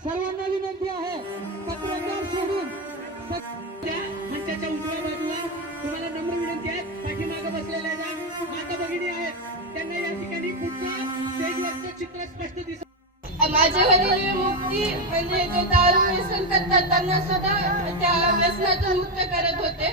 सर्वांना विनंती आहे पत्रकार सोडून. मंचाच्या उजव्या बाजूला तुम्हाला नम्र विनंती आहे पाठीमागे बसलेल्या ज्या माता भगिनी आहेत त्यांना या ठिकाणी पुढच्या स्टेजवरचं चित्र स्पष्ट दिसत माझ्या घरी मुक्ती म्हणजे ते दारू व्यसन करतात सुद्धा त्या व्यसनातून मुक्त करत होते.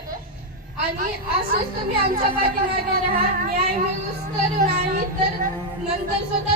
आणि असंच तुम्ही आमच्या पाठीमागे राहा. न्याय मिळूस तर नाही तर नंतर सुद्धा